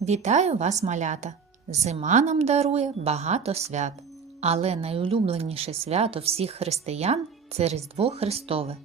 Вітаю вас, малята! Зима нам дарує багато свят, але найулюбленіше свято всіх християн це Різдво Христове,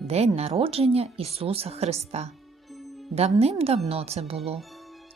День народження Ісуса Христа. Давним-давно це було.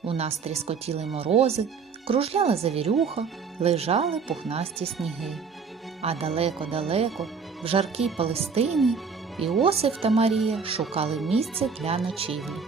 У нас тріскотіли морози, кружляла завірюха, лежали пухнасті сніги. А далеко-далеко, в жаркій Палестині, Іосиф та Марія шукали місце для ночівлі.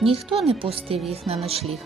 Ніхто не пустив їх на ночліг,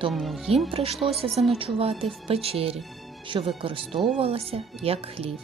тому їм прийшлося заночувати в печері, що використовувалася як хлів.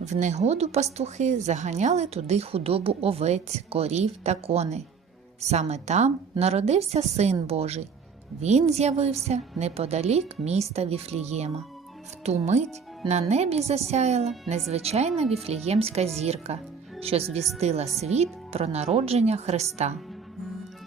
В негоду пастухи заганяли туди худобу овець, корів та коней. Саме там народився син Божий. Він з'явився неподалік міста Віфлієма. В ту мить на небі засяяла незвичайна віфліємська зірка, що звістила світ про народження Христа.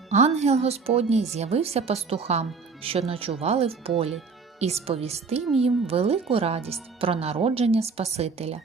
Ангел Господній з'явився пастухам, що ночували в полі, і сповістив їм велику радість про народження Спасителя.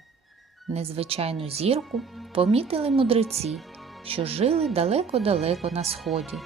Незвичайну зірку помітили мудреці, що жили далеко-далеко на сході.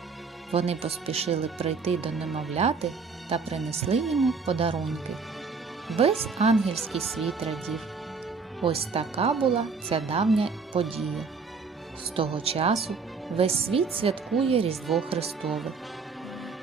Вони поспішили прийти до немовляти та принесли йому подарунки. Весь ангельський світ радів. Ось така була ця давня подія. З того часу весь світ святкує Різдво Христове.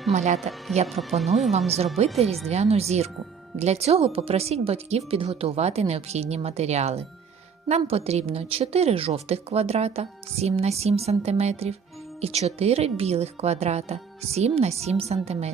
Малята, я пропоную вам зробити різдвяну зірку. Для цього попросіть батьків підготувати необхідні матеріали. Нам потрібно 4 жовтих квадрата 7 на 7 см і 4 білих квадрата 7 на 7 см,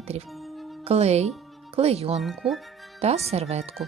клей, клейонку та серветку.